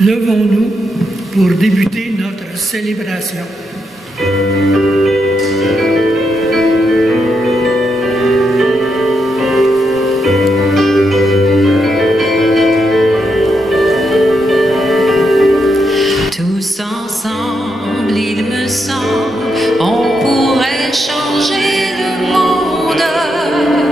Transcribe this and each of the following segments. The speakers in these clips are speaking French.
Levons-nous pour débuter notre célébration.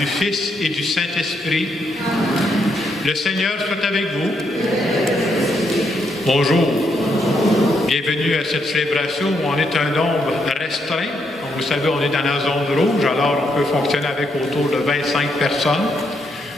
Du Fils et du Saint-Esprit. Le Seigneur soit avec vous. Bonjour. Bienvenue à cette célébration où on est un nombre restreint. Comme vous savez, on est dans la zone rouge, alors on peut fonctionner avec autour de 25 personnes.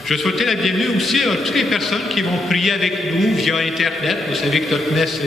Je souhaitais la bienvenue aussi à toutes les personnes qui vont prier avec nous via Internet. Vous savez que notre messe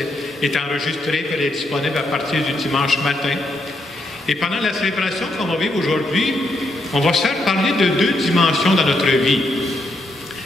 est enregistrée, elle est disponible à partir du dimanche matin. Et pendant la célébration qu'on va vivre aujourd'hui, on va se faire parler de deux dimensions dans notre vie.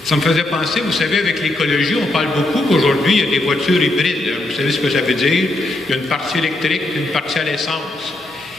Ça me faisait penser, vous savez, avec l'écologie, on parle beaucoup qu'aujourd'hui, il y a des voitures hybrides. Vous savez ce que ça veut dire? Il y a une partie électrique, une partie à l'essence.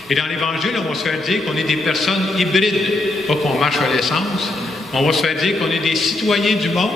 Et dans l'Évangile, on va se faire dire qu'on est des personnes hybrides, pas qu'on marche à l'essence. On va se faire dire qu'on est des citoyens du monde,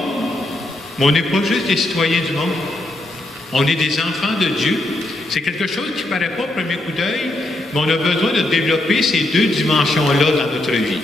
mais on n'est pas juste des citoyens du monde. On est des enfants de Dieu. C'est quelque chose qui ne paraît pas au premier coup d'œil, mais on a besoin de développer ces deux dimensions-là dans notre vie.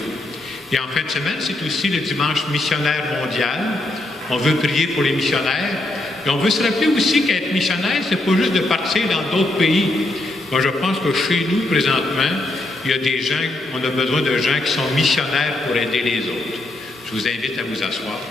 Et en fin de semaine, c'est aussi le dimanche missionnaire mondial. On veut prier pour les missionnaires. Et on veut se rappeler aussi qu'être missionnaire, c'est pas juste de partir dans d'autres pays. Moi, je pense que chez nous, présentement, il y a des gens, on a besoin de gens qui sont missionnaires pour aider les autres. Je vous invite à vous asseoir.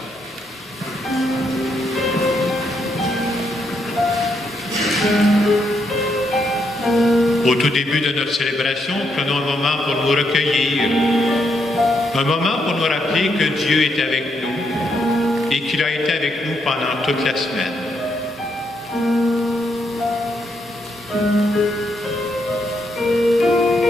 Au tout début de notre célébration, prenons un moment pour nous recueillir, un moment pour nous rappeler que Dieu est avec nous et qu'il a été avec nous pendant toute la semaine.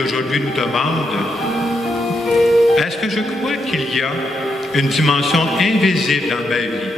D'aujourd'hui nous demande, est-ce que je crois qu'il y a une dimension invisible dans ma vie?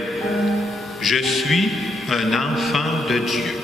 Je suis un enfant de Dieu.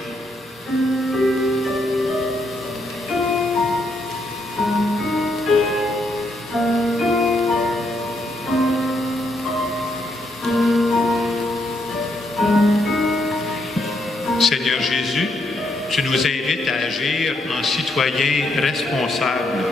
Tu nous invites à agir en citoyen responsable.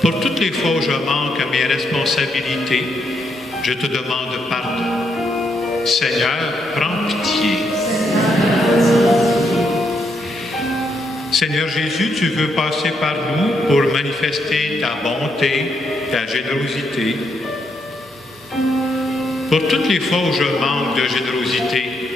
Pour toutes les fois où je manque à mes responsabilités, je te demande pardon. Seigneur, prends pitié. Seigneur Jésus, tu veux passer par nous pour manifester ta bonté, ta générosité. Pour toutes les fois où je manque de générosité,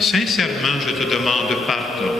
Sincèrement, je te demande pardon.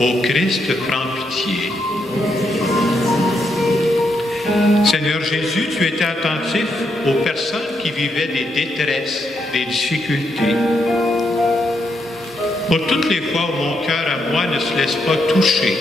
Ô Christ, prends pitié. Seigneur Jésus, tu étais attentif aux personnes qui vivaient des détresses, des difficultés. Pour toutes les fois où mon cœur à moi ne se laisse pas toucher,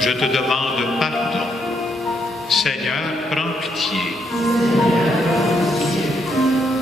je te demande pardon. Seigneur, prends pitié.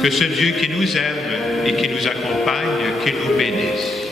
Que ce Dieu qui nous aime et qui nous accompagne, qu'il nous bénisse.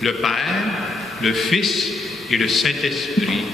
Le Père, le Fils et le Saint-Esprit.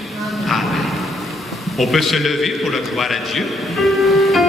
Amen. On peut se lever pour le gloire à Dieu.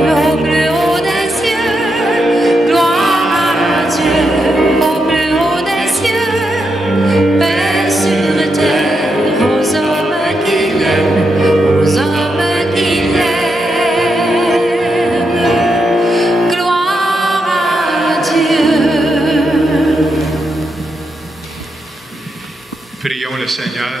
Seigneur.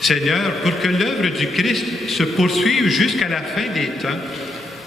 Seigneur, pour que l'œuvre du Christ se poursuive jusqu'à la fin des temps,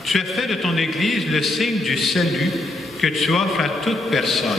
tu as fait de ton Église le signe du salut que tu offres à toute personne.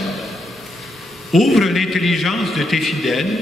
Ouvre l'intelligence de tes fidèles,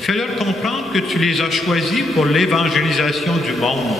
fais-leur comprendre que tu les as choisis pour l'évangélisation du monde,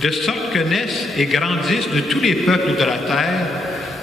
de sorte que naissent et grandissent de tous les peuples de la terre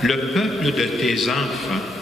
le peuple de tes enfants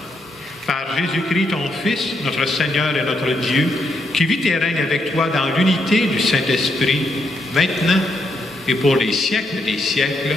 par Jésus-Christ, ton Fils, notre Seigneur et notre Dieu, qui vit et règne avec toi dans l'unité du Saint-Esprit, maintenant et pour les siècles des siècles.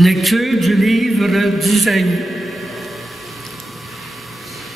Lecture du livre d'Isaïe.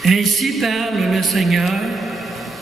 Ainsi parle le Seigneur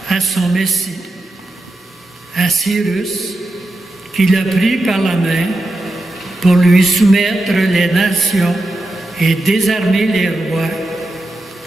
à son Messie, à Cyrus, qu'il a pris par la main pour lui soumettre les nations et désarmer les rois,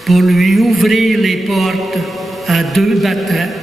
pour lui ouvrir les portes à deux battants,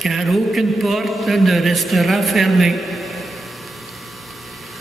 car aucune porte ne restera fermée.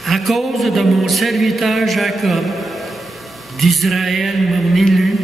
À cause de mon serviteur Jacob, d'Israël mon élu,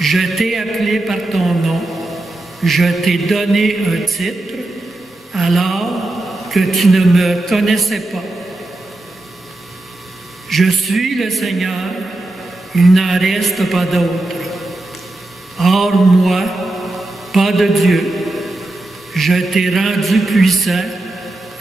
je t'ai appelé par ton nom, je t'ai donné un titre, alors que tu ne me connaissais pas. Je suis le Seigneur, il n'en reste pas d'autre. Hors moi, pas de Dieu. Je t'ai rendu puissant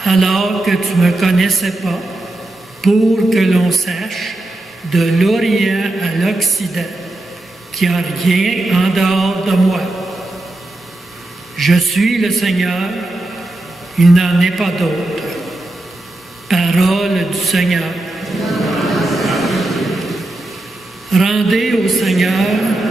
alors que tu ne me connaissais pas, pour que l'on sache de l'Orient à l'Occident qu'il n'y a rien en dehors de moi. Je suis le Seigneur, il n'en est pas d'autre. Parole du Seigneur. Rendez au Seigneur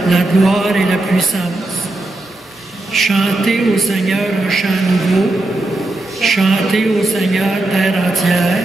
la gloire et la puissance. Chantez au Seigneur un chant nouveau. Chantez au Seigneur terre entière,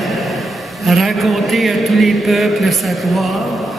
racontez à tous les peuples sa gloire,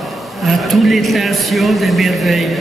à toutes les nations des merveilles.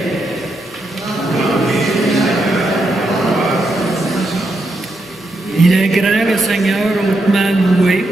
Il est grand le Seigneur hautement loué,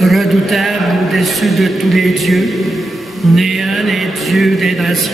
redoutable au-dessus de tous les dieux, néant les dieux des nations.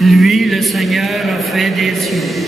Lui, le Seigneur, a fait des cieux.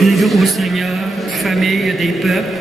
Dites au Seigneur, famille des peuples,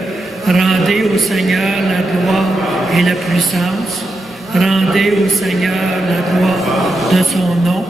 rendez au Seigneur la gloire et la puissance, rendez au Seigneur la gloire de son nom,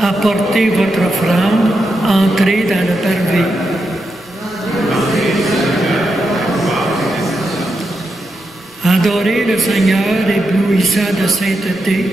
apportez votre offrande, entrez dans le parvis. Adorez le Seigneur éblouissant de sainteté,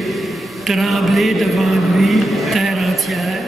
tremblez devant lui, terre entière.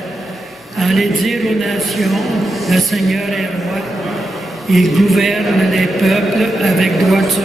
Allez dire aux nations, le Seigneur est roi, il gouverne les peuples avec droiture.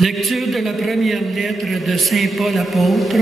Lecture de la première lettre de Saint Paul apôtre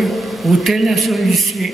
aux Thessaloniciens.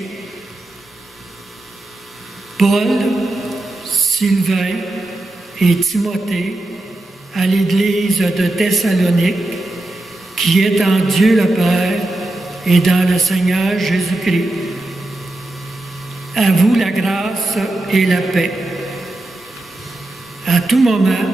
Paul, Sylvain et Timothée à l'Église de Thessalonique, qui est en Dieu le Père et dans le Seigneur Jésus-Christ. À vous la grâce et la paix. À tout moment,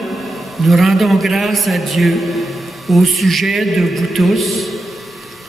nous rendons grâce à Dieu au sujet de vous tous,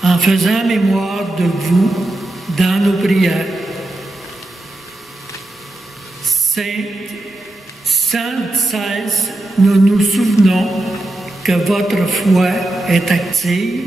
en faisant mémoire de vous dans nos prières. Sainte, sans cesse, nous nous souvenons que votre foi est active,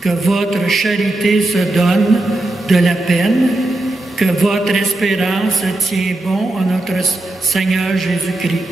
que votre charité se donne de la peine, que votre espérance tient bon en notre Seigneur Jésus-Christ,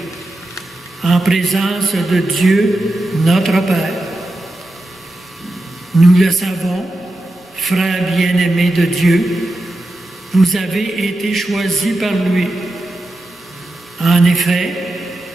en présence de Dieu, notre Père. Nous le savons, frères bien-aimés de Dieu, vous avez été choisis par lui. En effet,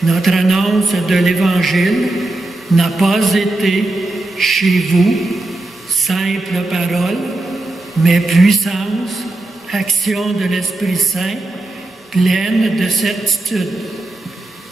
notre annonce de l'Évangile n'a pas été chez vous simple parole, mais puissance, action de l'Esprit Saint, pleine de certitude.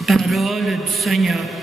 Parole du Seigneur.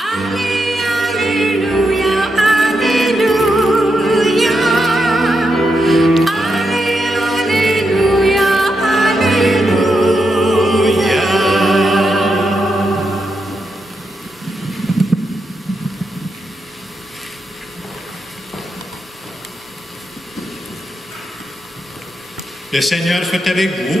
Seigneur soit avec vous.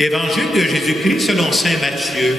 Évangile de Jésus-Christ selon Saint Matthieu.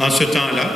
En ce temps-là,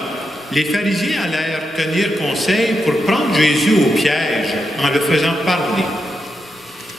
les pharisiens allèrent tenir conseil pour prendre Jésus au piège en le faisant parler.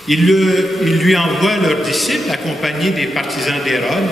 Ils, ils lui envoient leurs disciples accompagnés des partisans d'Hérode.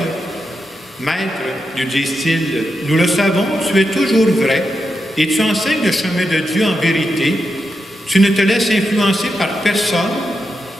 Maître, nous disent-ils, nous le savons, tu es toujours vrai et tu enseignes le chemin de Dieu en vérité. Tu ne te laisses influencer par personne,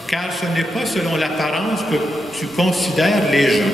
car ce n'est pas selon l'apparence que tu considères les gens.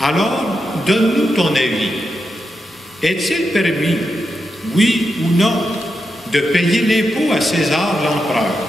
Alors, donne-nous ton avis. Est-il permis, oui ou non, de payer l'impôt à César l'empereur?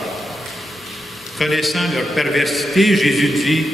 Connaissant leur perversité, Jésus dit,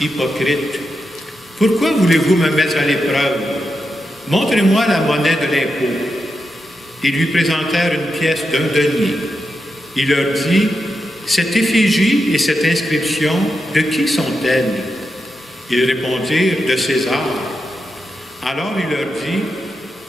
Hypocrite, pourquoi voulez-vous me mettre à l'épreuve? Montrez-moi la monnaie de l'impôt. Ils lui présentèrent une pièce d'un denier. Il leur dit, Cette effigie et cette inscription, de qui sont-elles Ils répondirent, De César. Alors il leur dit,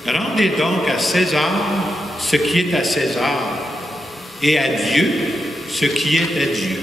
Rendez donc à César ce qui est à César, et à Dieu ce qui est à Dieu.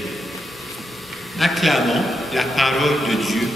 Acclamons la parole de Dieu.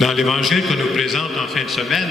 Dans l'évangile qu'on nous présente en fin de semaine,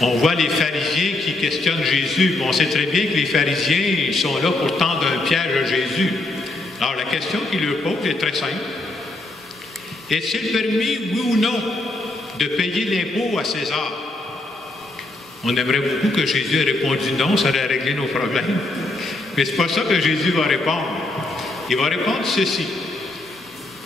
on voit les pharisiens qui questionnent Jésus. On sait très bien que les pharisiens, sont là pour tendre un piège à Jésus. Alors, la question qu'ils leur posent est très simple. Est-il permis, oui ou non, de payer l'impôt à César? On aimerait beaucoup que Jésus ait répondu non, ça aurait réglé nos problèmes. Mais c'est pas ça que Jésus va répondre. Il va répondre ceci.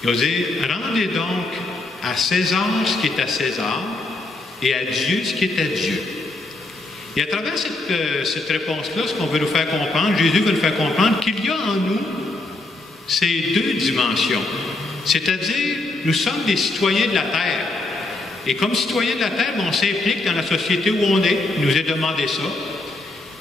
Il va dire, rendez donc à César ce qui est à César et à Dieu ce qui est à Dieu. Et à travers cette, euh, cette réponse-là, ce qu'on veut nous faire comprendre, Jésus veut nous faire comprendre qu'il y a en nous ces deux dimensions. C'est-à-dire, nous sommes des citoyens de la terre. Et comme citoyens de la terre, on s'implique dans la société où on est. Il nous est demandé ça.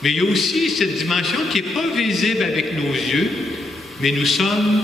Mais il y a aussi cette dimension qui n'est pas visible avec nos yeux, mais nous sommes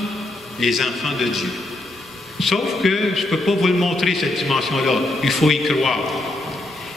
les enfants de Dieu. Sauf que je ne peux pas vous le montrer, cette dimension-là. Il faut y croire.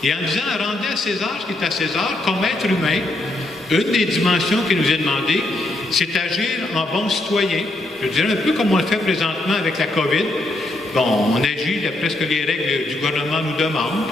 Et en disant, rendez à César ce qui est à César, comme être humain, une des dimensions qui nous est demandée, c'est agir en bon citoyen. Je dirais un peu comme on le fait présentement avec la COVID. Bon, on agit d'après ce que les règles du gouvernement nous demandent.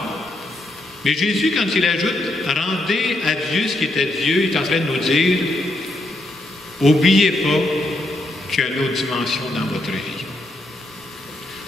Mais Jésus, quand il ajoute Rendez à Dieu ce qui est à Dieu, il est en train de nous dire Oubliez pas qu'il y a une autre dimension dans votre vie.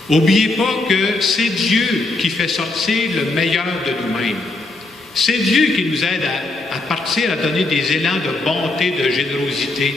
Oubliez pas que c'est Dieu qui fait sortir le meilleur de nous-mêmes. C'est Dieu qui nous aide à, à, partir, à donner des élans de bonté, de générosité.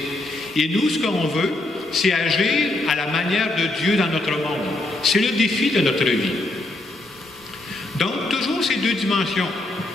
Et nous, ce qu'on veut, c'est agir à la manière de Dieu dans notre monde. C'est le défi de notre vie. Donc, toujours ces deux dimensions.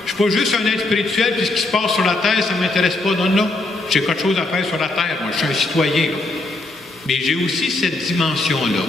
Je ne suis pas juste un être spirituel, puis ce qui se passe sur la terre, ça ne m'intéresse pas. Non, non. J'ai quelque chose à faire sur la terre. Moi, je suis un citoyen. Mais j'ai aussi cette dimension-là.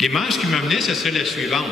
L'image qui m'amenait, ce serait la suivante.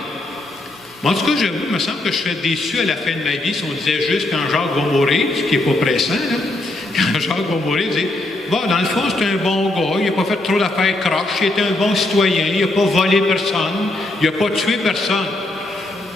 Moi, en tout cas, j'avoue, il me semble que je serais déçu à la fin de ma vie si on disait juste quand Jacques va mourir, ce qui n'est pas pressant, quand Jacques va mourir, dit Bon, dans le fond, c'est un bon gars, il n'a pas fait trop d'affaires croches, il était un bon citoyen, il n'a pas volé personne, il n'a pas tué personne.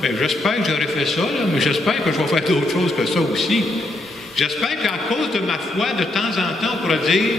Bien, j'espère que j'aurais fait ça, mais j'espère que je vais faire d'autres choses que ça aussi. J'espère qu'à cause de ma foi, de temps en temps, on pourra dire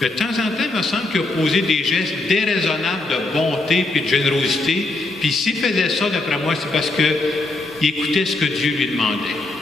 de temps en temps, il me semble qu'il a posé des gestes déraisonnables de bonté et de générosité. Puis s'il faisait ça, d'après moi, c'est parce qu'il écoutait ce que Dieu lui demandait.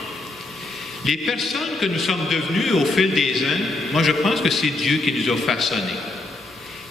Les personnes que nous sommes devenues au fil des ans, moi je pense que c'est Dieu qui nous a façonnés.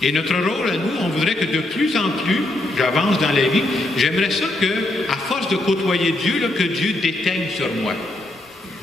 Et notre rôle à nous, on voudrait que de plus en plus, j'avance dans la vie, j'aimerais ça que, à force de côtoyer Dieu, que Dieu déteigne sur moi.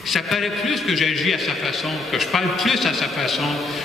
Ça paraît plus que j'agis à sa façon, que je parle plus à sa façon,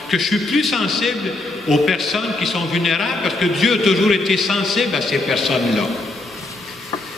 que je suis plus sensible aux personnes qui sont vulnérables parce que Dieu a toujours été sensible à ces personnes-là.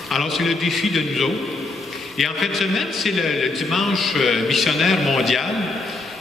Alors, c'est le défi de nous autres. Et en fin de semaine, c'est le, dimanche euh, missionnaire mondial.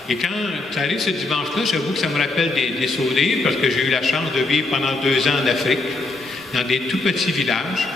Et quand ça arrive ce dimanche-là, j'avoue que ça me rappelle des, des parce que j'ai eu la chance de vivre pendant deux ans en Afrique, dans des tout petits villages.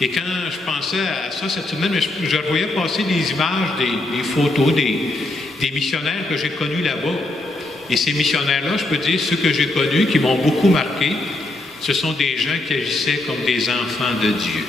Et quand je pensais à ça cette semaine, je, voyais passer des images, des, photos des, missionnaires que j'ai connus là-bas. Et ces missionnaires-là, je peux dire, ceux que j'ai connus, qui m'ont beaucoup marqué, ce sont des gens qui agissaient comme des enfants de Dieu.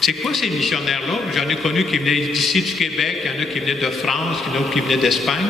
C'est quoi ces missionnaires-là? J'en ai connu qui venaient d'ici du Québec, il y en a qui venaient de France, il y en a qui venaient d'Espagne.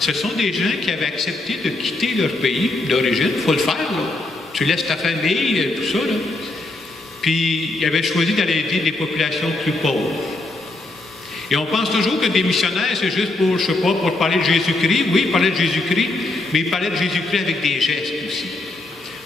Ce sont des gens qui avaient accepté de quitter leur pays d'origine. Il faut le faire, là. Tu laisses ta famille, tout ça, là. Puis, ils avaient choisi d'aller aider des populations plus pauvres. Et on pense toujours que des missionnaires, c'est juste pour, je sais pas, pour parler de Jésus-Christ. Oui, parlaient de Jésus-Christ, mais ils parlaient de Jésus-Christ avec des gestes aussi.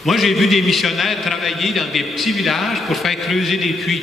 Moi, j'ai vu des missionnaires travailler dans des petits villages pour faire creuser des puits.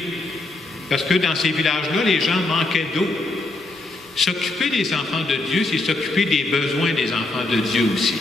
Parce que dans ces villages-là, les gens manquaient d'eau. S'occuper des enfants de Dieu, c'est s'occuper des besoins des enfants de Dieu aussi.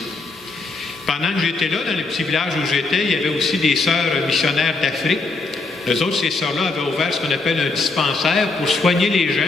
Pendant que j'étais là, dans le petit village où j'étais, il y avait aussi des sœurs missionnaires d'Afrique. Les autres, ces sœurs-là avaient ouvert ce qu'on appelle un dispensaire pour soigner les gens.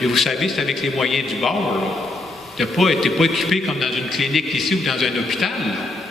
Et vous savez, c'est avec les moyens du bord. Tu n'es pas, pas équipé comme dans une clinique ici ou dans un hôpital. Là.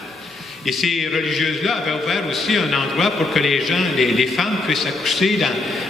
Et ces religieuses-là avaient ouvert aussi un endroit pour que les gens, les, femmes puissent accoucher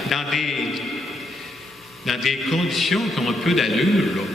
dans, des, dans des conditions qui ont un peu d'allure.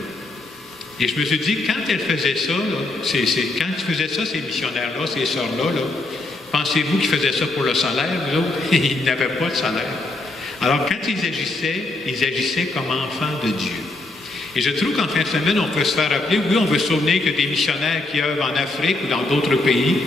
Et je me suis dit, quand elles faisaient ça, c'est, quand ils faisaient ça, ces missionnaires-là, ces sœurs-là, là, Pensez-vous qu'ils faisaient ça pour le salaire, vous autres? Ils n'avaient pas de salaire. Alors, quand ils agissaient, ils agissaient comme enfants de Dieu. Et je trouve qu'en fin de semaine, on peut se faire rappeler, oui, on veut se souvenir que des missionnaires qui œuvrent en Afrique ou dans d'autres pays,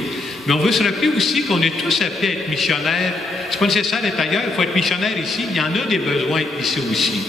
mais on veut se rappeler aussi qu'on est tous appelés à être missionnaires. C'est pas nécessaire d'être ailleurs, il faut être missionnaire ici. Il y en a des besoins ici aussi.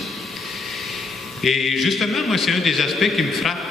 Et justement, moi, c'est un des aspects qui me frappe.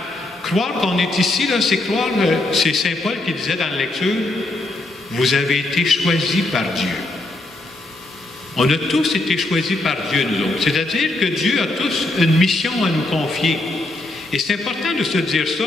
Croire qu'on est ici, là, c'est croire, euh, c'est Saint Paul qui disait dans la lecture, vous avez été choisis par Dieu. On a tous été choisis par Dieu, nous autres. C'est-à-dire que Dieu a tous une mission à nous confier. Et c'est important de se dire ça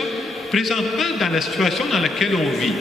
présentement dans la situation dans laquelle on vit.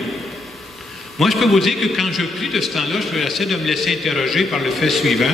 Moi, je peux vous dire que quand je prie de ce temps-là, je essayer de me laisser interroger par le fait suivant.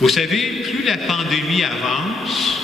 Vous savez, plus la pandémie avance,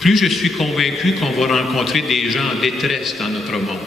plus je suis convaincu qu'on va rencontrer des gens en détresse dans notre monde.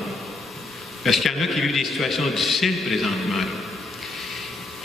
Parce qu'il y en a qui vivent des situations difficiles présentement.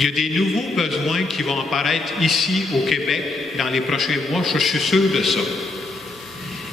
Il y a des nouveaux besoins qui vont apparaître ici au Québec dans les prochains mois, je suis sûr de ça.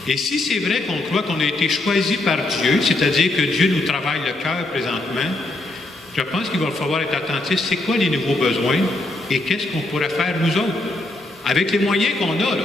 Et si c'est vrai qu'on croit qu'on a été choisi par Dieu, c'est-à-dire que Dieu nous travaille le cœur présentement, je pense qu'il va falloir être attentif, c'est quoi les nouveaux besoins et qu'est-ce qu'on pourrait faire nous autres, avec les moyens qu'on a là.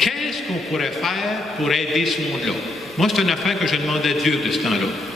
Qu'est-ce qu'on pourrait faire pour aider ce monde-là? Moi, c'est une affaire que je demande à Dieu de ce temps-là.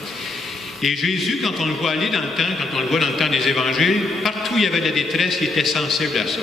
Et Jésus, quand on le voit aller dans le temps, quand on le voit dans le temps des évangiles, partout où il y avait de la détresse, il était sensible à ça.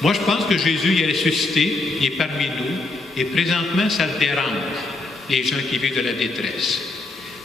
Moi, je pense que Jésus il est ressuscité, il est parmi nous, et présentement, ça le dérange, les gens qui vivent de la détresse.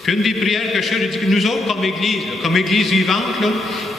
Puis une des prières que je fais, je dis que nous autres, comme Église, comme Église vivante,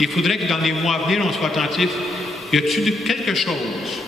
il faudrait que dans les mois à venir, on soit attentif. Y a-t-il quelque chose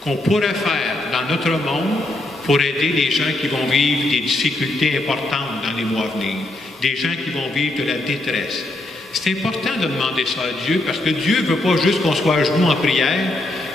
qu'on pourrait faire dans notre monde pour aider les gens qui vont vivre des difficultés importantes dans les mois à venir? Des gens qui vont vivre de la détresse. C'est important de demander ça à Dieu parce que Dieu ne veut pas juste qu'on soit à genoux en prière,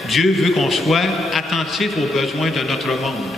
Dieu veut qu'on soit attentif aux besoins de notre monde.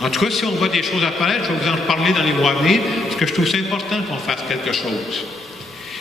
En tout cas, si on voit des choses apparaître, je vais vous en reparler dans les mois à venir, parce que je trouve c'est important qu'on fasse quelque chose.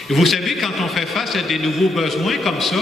Et vous savez, quand on fait face à des nouveaux besoins comme ça,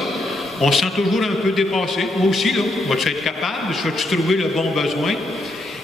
on se sent toujours un peu dépassé. Moi aussi, là, vais-tu être capable? Je vais-tu trouver le bon besoin?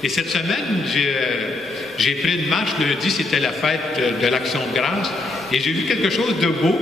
Et cette semaine, j'ai... J'ai pris une marche lundi, c'était la fête de l'Action de grâce, et j'ai vu quelque chose de beau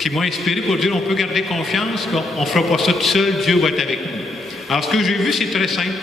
qui m'a inspiré pour dire on peut garder confiance qu'on ne fera pas ça tout seul, Dieu va être avec nous. Alors, ce que j'ai vu, c'est très simple.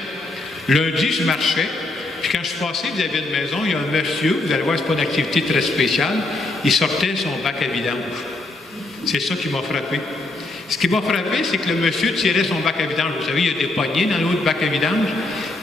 Lundi, je marchais, puis quand je suis passé vis-à-vis maison, il y a un monsieur, vous allez voir, ce pas une activité très spéciale, il sortait son bac à vidange. C'est ça qui m'a frappé. Ce qui m'a frappé, c'est que le monsieur tirait son bac à vidange. Vous savez, il y a des poignées dans l'autre bac à vidange,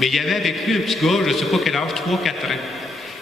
mais il y avait avec lui un petit gars, je ne sais pas quel âge, 3-4 ans.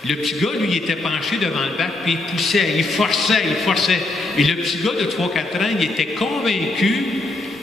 Le petit gars, lui, il était penché devant le bac, puis il poussait, il forçait, il forçait. Et le petit gars de 3-4 ans, il était convaincu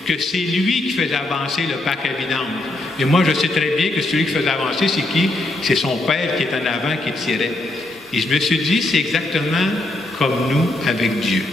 que c'est lui qui faisait avancer le bac à vidange. Et moi, je sais très bien que celui qui faisait avancer, c'est qui? C'est son père qui est en avant, qui tirait. Et je me suis dit, c'est exactement comme nous avec Dieu.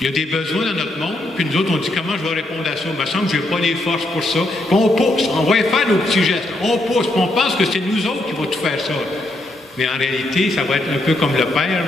Il y a des besoins dans notre monde, puis nous autres, on dit comment je vais répondre à ça? Il me semble que je n'ai pas les forces pour ça. Puis on pousse, on va faire nos petits gestes. On pousse, puis on pense que c'est nous autres qui vont tout faire ça. Mais en réalité, ça va être un peu comme le Père,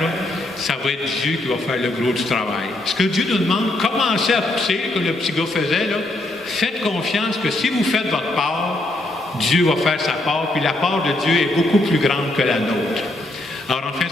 ça va être Dieu qui va faire le gros du travail. Ce que Dieu nous demande, commencez à pousser, comme le petit gars faisait, là. faites confiance que si vous faites votre part, Dieu va faire sa part, puis la part de Dieu est beaucoup plus grande que la nôtre.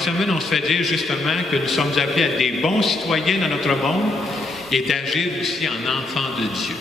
Semaine, on se fait dire justement que nous sommes appelés à des bons citoyens dans notre monde et d'agir aussi en enfants de Dieu.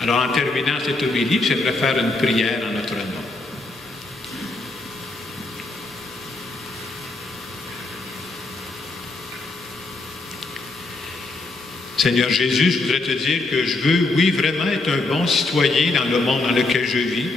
Alors, en terminant cette homélie, j'aimerais faire une prière en notre nom. Seigneur Jésus, je voudrais te dire que je veux, oui, vraiment être un bon citoyen dans le monde dans lequel je vis,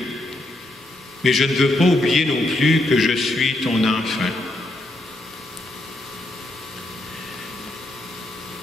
mais je ne veux pas oublier non plus que je suis ton enfant.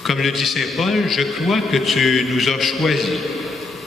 Comme le dit Saint Paul, je crois que tu nous as choisis.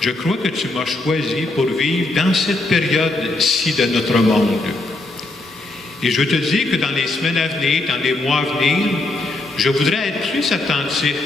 Je crois que tu m'as choisi pour vivre dans cette période-ci de notre monde. Et je te dis que dans les semaines à venir, dans les mois à venir, je voudrais être plus attentif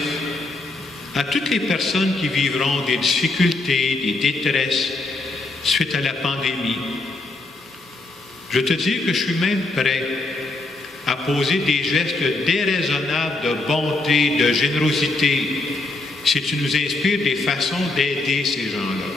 à toutes les personnes qui vivront des difficultés, des détresses suite à la pandémie. Je te dis que je suis même prêt à poser des gestes déraisonnables de bonté, de générosité, si tu nous inspires des façons d'aider ces gens-là.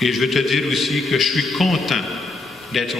Et je veux te dire aussi que je suis content d'être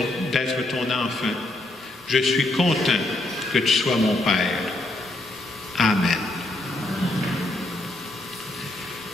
ton enfant. Je suis content que tu sois mon Père. Amen.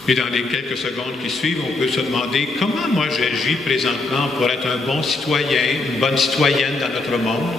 Et dans les quelques secondes qui suivent, on peut se demander comment moi j'agis présentement pour être un bon citoyen, une bonne citoyenne dans notre monde.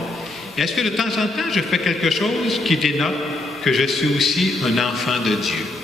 Est-ce que de temps en temps, je fais quelque chose qui dénote que je suis aussi un enfant de Dieu?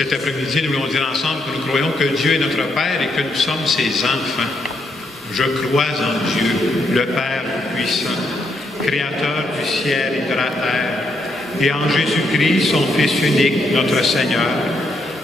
Cet après-midi, nous voulons dire ensemble que nous croyons que Dieu est notre Père et que nous sommes ses enfants. Je crois en Dieu, le Père puissant, Créateur du ciel et de la terre, et en Jésus-Christ, son Fils unique, notre Seigneur,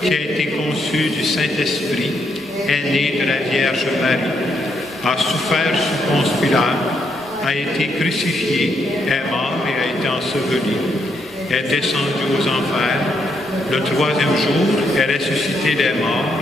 qui a été conçu du Saint-Esprit, est né de la Vierge Marie, a souffert sous Ponce a été crucifié, est mort et a été enseveli, est descendu aux enfers, le troisième jour est ressuscité des morts,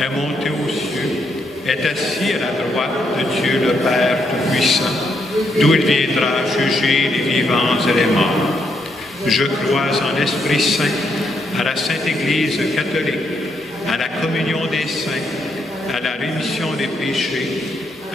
est monté aux cieux, est assis à la droite de Dieu le Père Tout-Puissant, d'où il viendra juger les vivants et les morts. Je crois en l'Esprit Saint, à la Sainte Église catholique, à la communion des saints, à la rémission des péchés,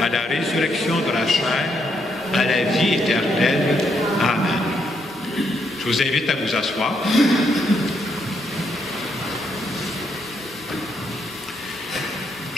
à la résurrection de la chair, à la vie éternelle. Amen. Je vous invite à vous asseoir.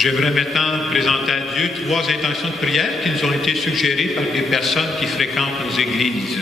J'aimerais maintenant présenter à Dieu trois intentions de prière qui nous ont été suggérées par des personnes qui fréquentent nos églises.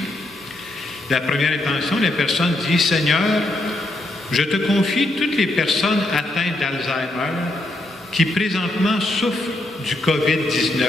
La première intention, les personnes disent, Seigneur, je te confie toutes les personnes atteintes d'Alzheimer qui présentement souffrent du COVID-19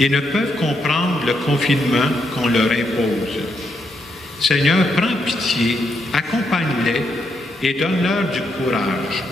et ne peuvent comprendre le confinement qu'on leur impose. Seigneur, prends pitié, accompagne-les et donne-leur du courage,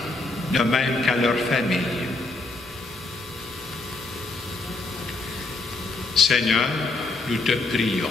de même qu'à leur famille. Seigneur, nous te prions.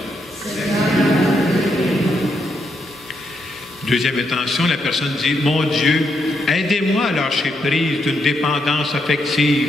Deuxième intention, la personne dit, Mon Dieu, aidez-moi à lâcher prise d'une dépendance affective,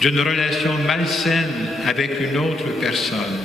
d'une relation malsaine avec une autre personne.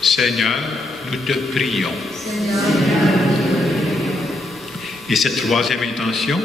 Seigneur, nous te prions. Et cette troisième intention,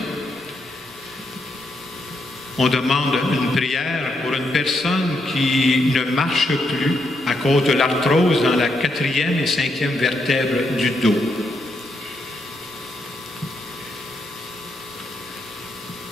on demande une prière pour une personne qui ne marche plus à cause de l'arthrose dans la quatrième et cinquième vertèbre du dos.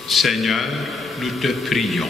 Seigneur, nous te prions.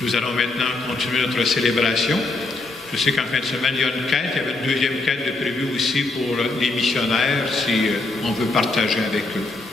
Nous allons maintenant continuer notre célébration. Je sais qu'en fin de semaine, il y a une quête. Il y avait une deuxième quête de prévue aussi pour les missionnaires, si on veut partager avec eux.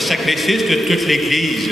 Sacrifice de toute l'Église.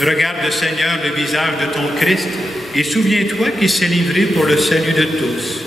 Regarde, Seigneur, le visage de ton Christ et souviens-toi qu'il s'est livré pour le salut de tous.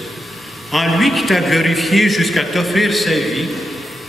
En lui qui t'a glorifié jusqu'à t'offrir sa vie,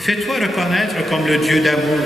fais-toi reconnaître comme le Dieu d'amour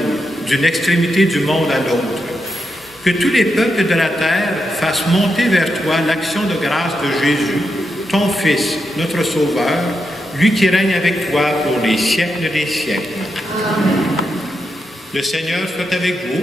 d'une extrémité du monde à l'autre. Que tous les peuples de la terre fassent monter vers toi l'action de grâce de Jésus, ton Fils, notre Sauveur, lui qui règne avec toi pour les siècles des siècles. Le Seigneur soit avec vous.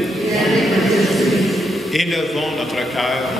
Élevons notre cœur.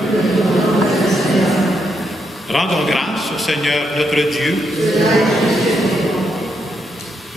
Rendons grâce au Seigneur notre Dieu.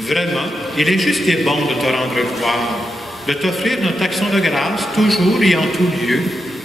Vraiment, il est juste et bon de te rendre gloire, de t'offrir notre action de grâce toujours et en tout lieu,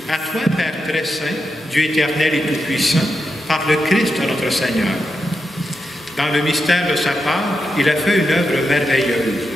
à toi, Père très saint, Dieu éternel et tout-puissant, par le Christ notre Seigneur. Dans le mystère de sa part, il a fait une œuvre merveilleuse,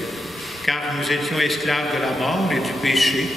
car nous étions esclaves de la mort et du péché,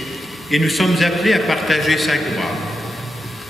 et nous sommes appelés à partager sa gloire.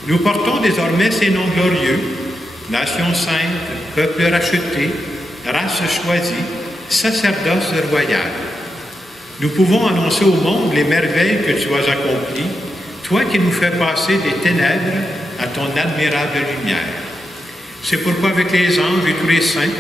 Nous portons désormais ces noms glorieux, nation sainte, peuple racheté, race choisie, sacerdoce royal. Nous pouvons annoncer au monde les merveilles que tu as accomplies, toi qui nous fais passer des ténèbres à ton admirable lumière. C'est pourquoi avec les anges et tous les saints,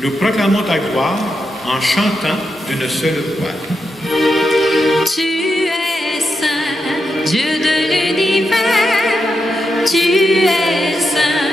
nous proclamons ta gloire en chantant d'une seule voix. Tu es saint, Dieu de l'univers. Tu es saint,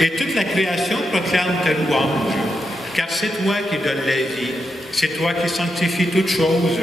et toute la création proclame ta louange, car c'est toi qui donnes la vie, c'est toi qui sanctifies toutes choses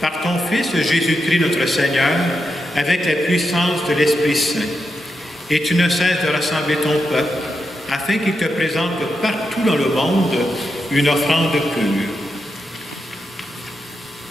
par ton Fils Jésus-Christ notre Seigneur, avec la puissance de l'Esprit Saint. Et tu ne cesses de rassembler ton peuple, afin qu'il te présente partout dans le monde une offrande pure.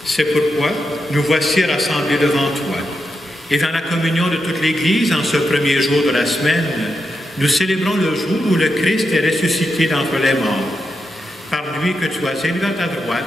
C'est pourquoi nous voici rassemblés devant toi. Et dans la communion de toute l'Église, en ce premier jour de la semaine, nous célébrons le jour où le Christ est ressuscité d'entre les morts. Par lui que tu as élevé à ta droite,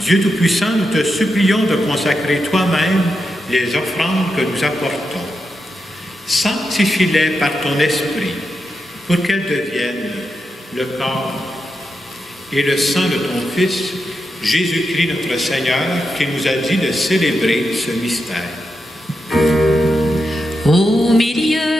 Dieu Tout-Puissant, nous te supplions de consacrer toi-même les offrandes que nous apportons. Sanctifie-les par ton esprit, pour qu'elles deviennent le corps et le sang de ton Fils, Jésus-Christ notre Seigneur, qui nous a dit de célébrer ce mystère. Au milieu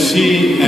Ceci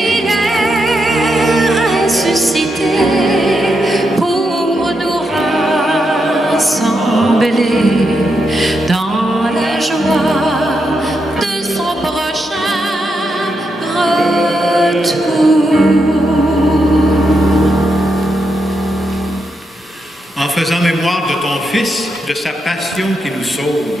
faisant mémoire de ton Fils, de sa passion qui nous sauve,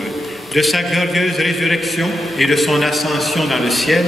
de sa glorieuse résurrection et de son ascension dans le ciel,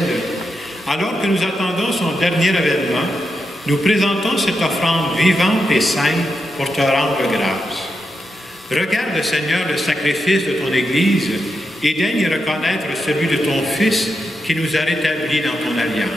alors que nous attendons son dernier événement, nous présentons cette offrande vivante et sainte pour te rendre grâce. Regarde, Seigneur, le sacrifice de ton Église et daigne reconnaître celui de ton Fils qui nous a rétablis dans ton alliance.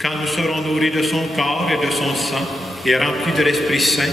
Quand nous serons nourris de son corps et de son sang et remplis de l'Esprit Saint,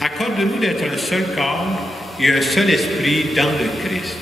accorde-nous d'être un seul corps et un seul esprit dans le Christ.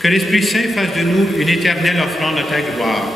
Que l'Esprit Saint fasse de nous une éternelle offrande à ta gloire,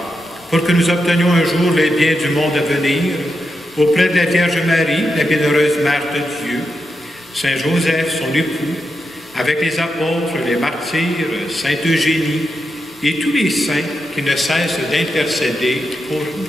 pour que nous obtenions un jour les biens du monde à venir, auprès de la Vierge Marie, la bienheureuse Mère de Dieu, Saint Joseph, son époux, avec les apôtres, les martyrs, Sainte Eugénie et tous les saints qui ne cessent d'intercéder pour nous.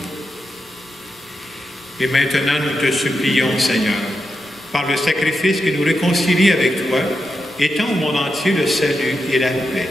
Et maintenant, nous te supplions, Seigneur, par le sacrifice qui nous réconcilie avec toi, étends au monde entier le salut et la paix.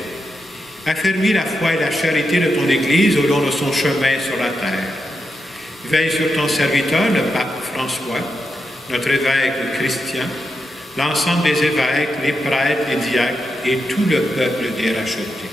Affermis la foi et la charité de ton Église au long de son chemin sur la terre. Veille sur ton serviteur, le pape François, notre évêque Christian, l'ensemble des évêques, les prêtres, les diacres et tout le peuple des rachetés.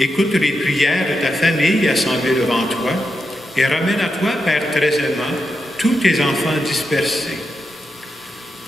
Écoute les prières de ta famille assemblée devant toi et ramène à toi, Père très aimant, tous tes enfants dispersés.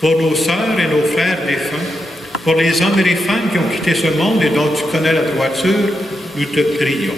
Pour nos sœurs et nos frères défunts, pour les hommes et les femmes qui ont quitté ce monde et dont tu connais la droiture, nous te prions.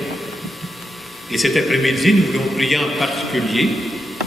Et cet après-midi, nous voulons prier en particulier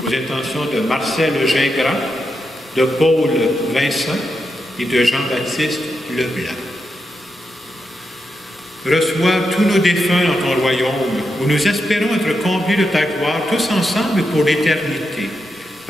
aux intentions de Marcel Gingras, de Paul Vincent et de Jean-Baptiste Leblanc. Reçois tous nos défunts dans ton royaume, où nous espérons être conduits de ta gloire tous ensemble pour l'éternité.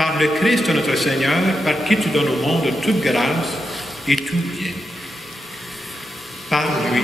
Par le Christ notre Seigneur, par qui tu donnes au monde toute grâce et tout bien. Par lui,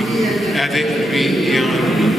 avec lui et en lui,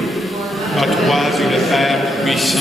à toi et le Père puissant,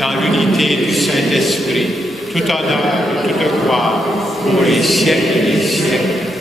dans l'unité du Saint-Esprit, tout honneur et toute gloire pour les siècles et les siècles.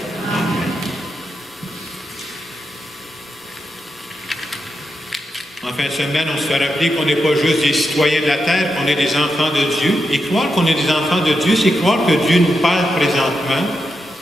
En fin de semaine, on se fait rappeler qu'on n'est pas juste des citoyens de la terre, qu'on est des enfants de Dieu. Et croire qu'on est des enfants de Dieu, c'est croire que Dieu nous parle présentement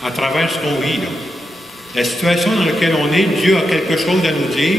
à travers ce qu'on vit. Là. La situation dans laquelle on est, Dieu a quelque chose à nous dire.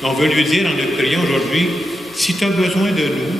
Et on veut lui dire en notre priant aujourd'hui, si tu as besoin de nous,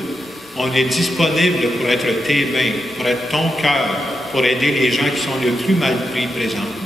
on est disponible pour être tes mains, pour être ton cœur, pour aider les gens qui sont le plus mal pris présentement.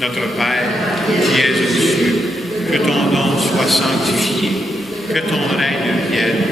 Notre Père, qui que ton nom soit sanctifié, que ton règne vienne,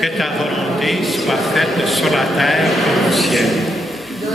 que ta volonté soit faite sur la terre comme au ciel.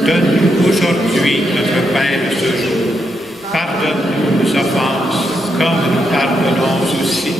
Donne-nous aujourd'hui notre pain de ce jour. Pardonne-nous nos offenses, comme nous pardonnons aussi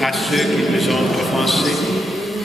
à ceux qui nous ont offensés.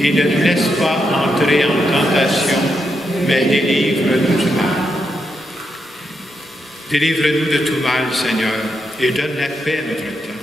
Et ne nous laisse pas entrer en tentation, mais délivre-nous du mal. Délivre-nous de tout mal, Seigneur, et donne la paix à notre temps.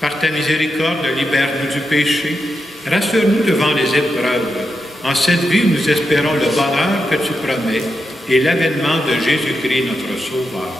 Par ta miséricorde, libère-nous du péché. Rassure-nous devant les épreuves. En cette vie, nous espérons le bonheur que tu promets et l'avènement de Jésus-Christ, notre Sauveur.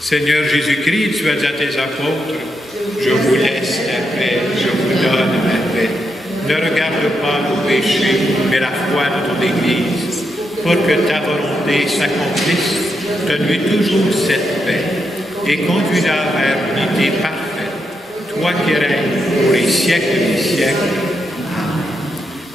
Seigneur Jésus-Christ, tu as dit à tes apôtres, je vous laisse la paix, je vous donne la paix. Ne regarde pas nos péchés, mais la foi de ton Église, pour que ta volonté s'accomplisse. Donne-lui toujours cette paix et conduis-la vers l'unité parfaite, toi qui règnes pour les siècles des siècles.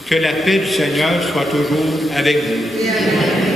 Que la paix du Seigneur soit toujours avec vous.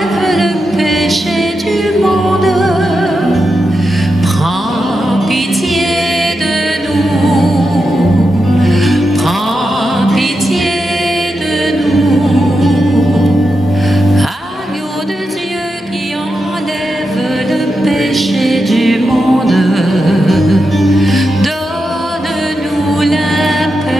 rêve le péché du monde.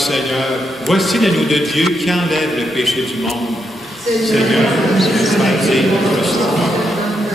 Seigneur, voici l'agneau de Dieu qui enlève le péché du monde. Seigneur, choisis notre sauveur.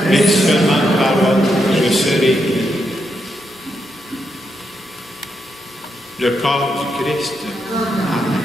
Mais seulement une parole, je serai. Le corps du Christ. Amen.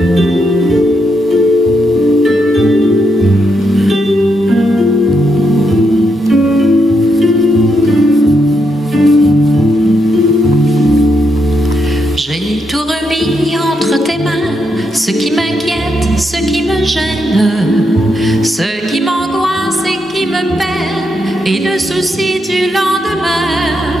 Tout remis entre tes mains, ce qui m'inquiète, ce qui me gêne, ce qui m'angoisse et qui me peine, et le souci du lendemain.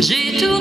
J'ai tout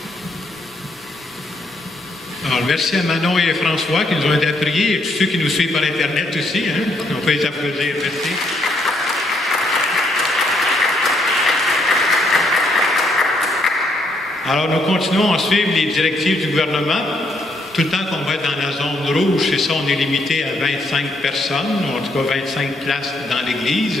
personnes, en tout cas 25 places dans l'église.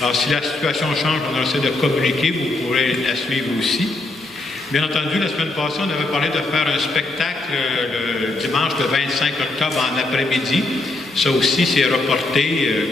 Alors, si la situation change, on essaie de communiquer, vous pourrez la suivre aussi. Bien entendu, la semaine passée, on avait parlé de faire un spectacle euh, le dimanche le 25 octobre en après-midi. Ça aussi, c'est reporté euh,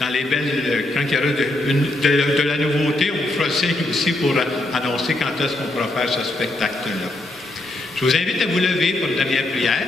dans les belles. euh, Quand il y aura de, de- la nouveauté, on fera signe aussi pour annoncer quand est-ce qu'on pourra faire ce spectacle-là. Je vous invite à vous lever pour une dernière prière.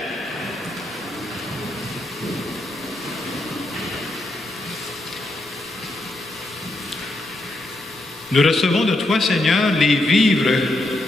Nous recevons de toi, Seigneur, les vivres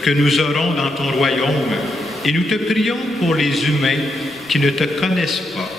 que nous aurons dans ton royaume, et nous te prions pour les humains qui ne te connaissent pas.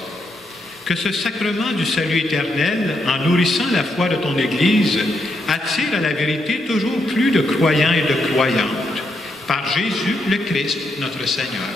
Que ce sacrement du salut éternel, en nourrissant la foi de ton Église, attire à la vérité toujours plus de croyants et de croyantes. Par Jésus le Christ, notre Seigneur.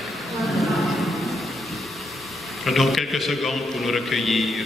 Prenons quelques secondes pour nous recueillir.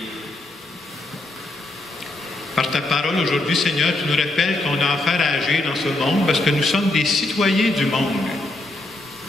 Par ta parole aujourd'hui, Seigneur, tu nous rappelles qu'on a affaire à agir dans ce monde parce que nous sommes des citoyens du monde,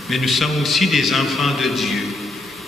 mais nous sommes aussi des enfants de Dieu.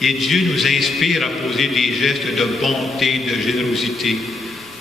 Et Dieu nous inspire à poser des gestes de bonté, de générosité.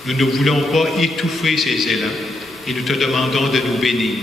Nous ne voulons pas étouffer ces élans et nous te demandons de nous bénir.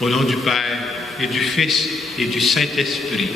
Au nom du Père et du Fils et du Saint-Esprit.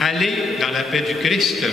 Allez dans la paix du Christ.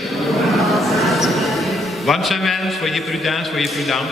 Bonne semaine, soyez prudents, soyez prudents.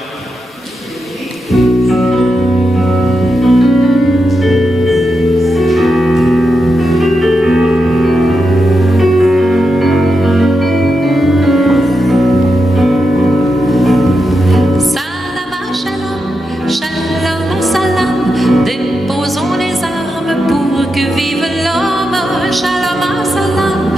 you.